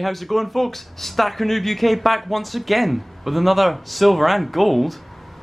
Hey, how's it going folks? Stacker Noob UK back once again with another silver and gold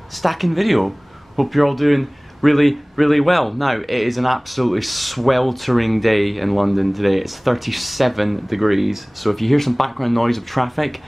stacking video. Hope you're all doing really, really well. Now, it is an absolutely sweltering day in London today. It's 37 degrees, so if you hear some background noise of traffic,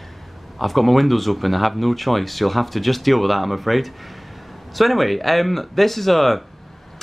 I've got my windows open, I have no choice. You'll have to just deal with that, I'm afraid. So anyway, um, this is a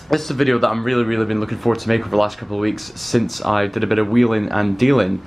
this is a video that I'm really, really been looking forward to make over the last couple of weeks since I did a bit of wheeling and dealing.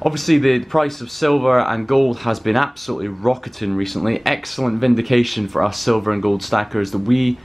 Obviously the price of silver and gold has been absolutely rocketing recently. Excellent vindication for us silver and gold stackers that we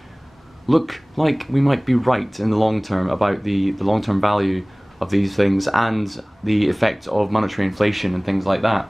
look like we might be right in the long term about the, the long term value of these things and the effect of monetary inflation and things like that.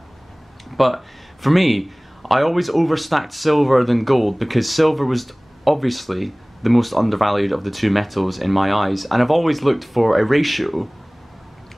But for me, I always overstacked silver than gold because silver was obviously the most undervalued of the two metals in my eyes and I've always looked for a ratio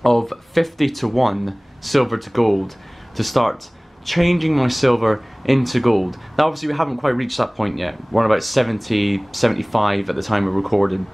of 50 to 1 silver to gold to start changing my silver into gold. Now obviously we haven't quite reached that point yet. We're on about 70, 75 at the time of recording.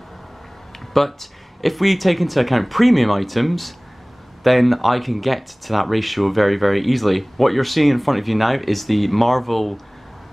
But if we take into account premium items, then I can get to that ratio very, very easily. What you're seeing in front of you now is the Marvel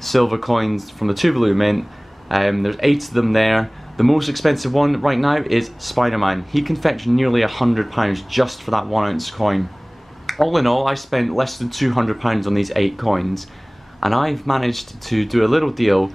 silver coins from the Tuvalu Mint. Um, there's eight of them there. The most expensive one right now is Spider-Man. He can fetch nearly a hundred pounds just for that one ounce coin. All in all, I spent less than £200 on these 8 coins, and I've managed to do a little deal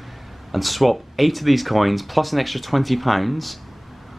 and swap 8 of these coins plus an extra £20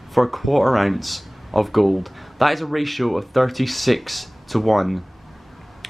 for a quarter ounce of gold. That is a ratio of 36 to 1,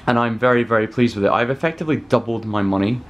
and I'm very, very pleased with it. I've effectively doubled my money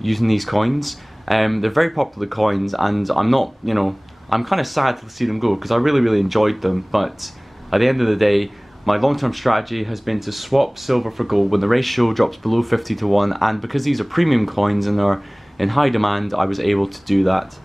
using these coins. Um, they're very popular coins, and I'm not, you know, I'm kind of sad to see them go because I really, really enjoyed them, but at the end of the day, my long-term strategy has been to swap silver for gold when the ratio drops below 50 to 1 and because these are premium coins and are in high demand I was able to do that.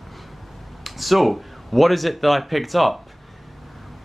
So what is it that I picked up?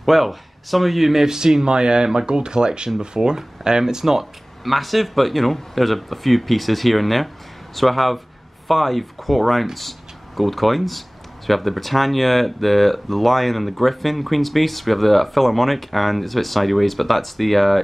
Well some of you may have seen my uh, my gold collection before. Um, it's not massive but you know there's a, a few pieces here and there. So I have five quarter ounce gold coins so we have the Britannia, the, the Lion and the Griffin Queen's Beasts. We have the Philharmonic and it's a bit sideways, but that's the uh,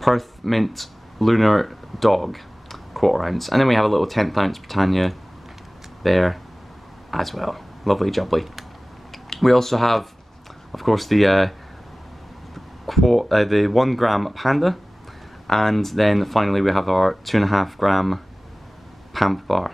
Perth Mint Lunar Dog quarter ounce. And then we have a little 10th ounce Britannia there as well. Lovely jubbly. We also have, of course, the uh, uh, the one gram Panda, and then finally we have our two and a half gram Pamp Bar.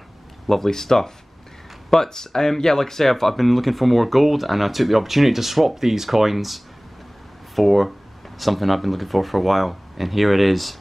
Lovely stuff. But um, yeah, like I say, I've, I've been looking for more gold and I took the opportunity to swap these coins for something I've been looking for for a while. And here it is.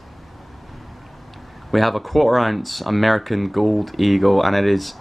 We have a quarter ounce American Gold Eagle and it is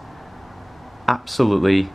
absolutely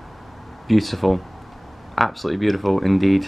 beautiful. Absolutely beautiful indeed.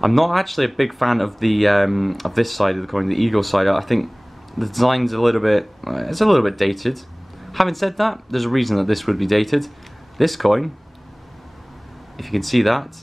I'm not actually a big fan of the um, of this side of the coin, the Eagle side. I think the design's a little bit, it's a little bit dated. Having said that, there's a reason that this would be dated. This coin, if you can see that,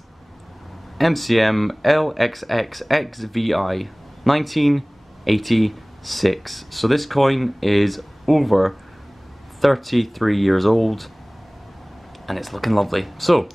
MCM LXXXVI 1986. So this coin is over 33 years old and it's looking lovely. So,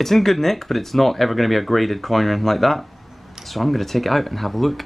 it's in good nick, but it's not ever going to be a graded coin or anything like that. So I'm going to take it out and have a look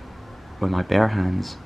with my bare hands.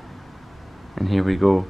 And here we go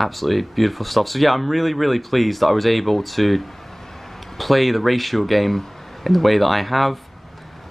absolutely beautiful stuff. So yeah, I'm really, really pleased that I was able to play the ratio game in the way that I have.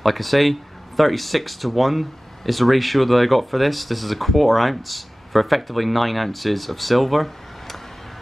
Like I say, 36 to 1 is the ratio that I got for this. This is a quarter ounce for effectively 9 ounces of silver.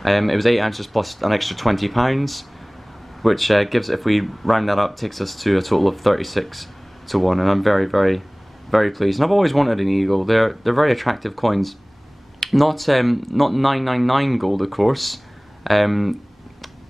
Um, it was 8 ounces plus an extra 20 pounds, which uh, gives, if we round that up, takes us to a total of 36 to 1. And I'm very, very, very pleased. And I've always wanted an eagle. They're, they're very attractive coins. Not um, not 999 gold, of course. Um,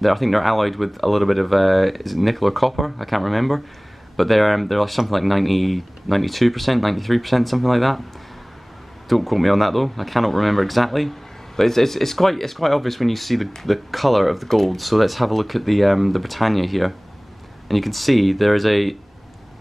I think they're alloyed with a little bit of uh, nickel or copper? I can't remember. But they're um, they're something like 90, 92%, 93%, something like that. Don't quote me on that though. I cannot remember exactly. But it's, it's, it's quite it's quite obvious when you see the the color of the gold. So let's have a look at the um, the Britannia here, and you can see there is a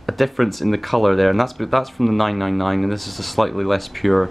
a difference in the color there, and that's that's from the 999, and this is a slightly less pure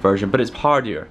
version, but it's hardier.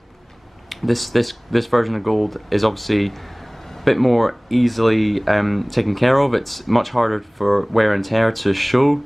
This this this version of gold is obviously a bit more easily um, taken care of. It's much harder for wear and tear to show.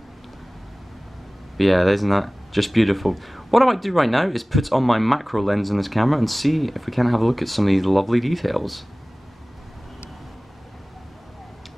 But yeah, isn't that just beautiful. What I might do right now is put on my macro lens in this camera and see if we can have a look at some of these lovely details.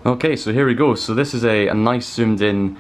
Okay, so here we go. So this is a, a nice zoomed in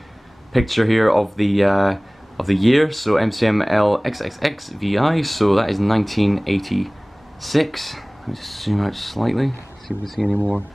picture here of the uh, of the year. So MCML XXX So that is 1986. Let me just zoom out slightly. See if we see any more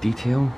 detail.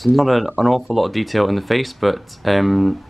It's not a, an awful lot of detail in the face, but um,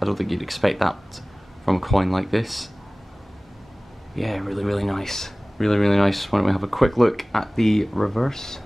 I don't think you'd expect that from a coin like this. Yeah, really, really nice. Really, really nice. Why don't we have a quick look at the reverse?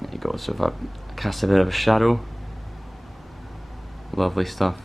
There you go. So if I cast a bit of a shadow, lovely stuff.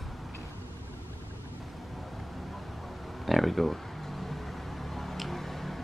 There we go.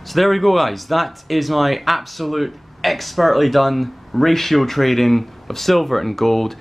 So there we go guys, that is my absolute expertly done ratio trading of silver and gold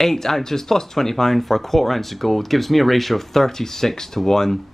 8 ounces plus £20 for a quarter ounce of gold gives me a ratio of 36 to 1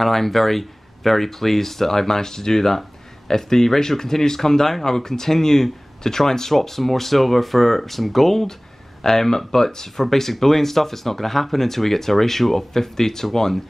and I'm very very pleased that I've managed to do that. If the ratio continues to come down I will continue to try and swap some more silver for some gold um, but for basic bullion stuff it's not going to happen until we get to a ratio of 50 to 1.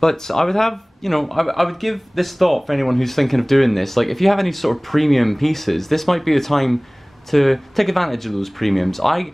But I would have, you know, I, I would give this thought for anyone who's thinking of doing this. Like if you have any sort of premium pieces, this might be the time to take advantage of those premiums. I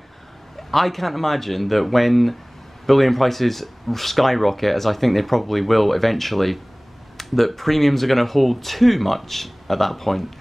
I can't imagine that when bullion prices skyrocket, as I think they probably will eventually, that premiums are going to hold too much at that point.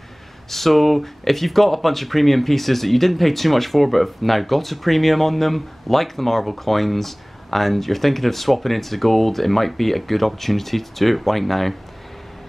So if you've got a bunch of premium pieces that you didn't pay too much for but have now got a premium on them, like the Marvel coins, and you're thinking of swapping into gold, it might be a good opportunity to do it right now.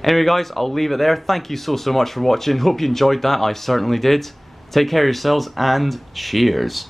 Anyway guys, I'll leave it there. Thank you so, so much for watching. Hope you enjoyed that. I certainly did. Take care of yourselves and cheers.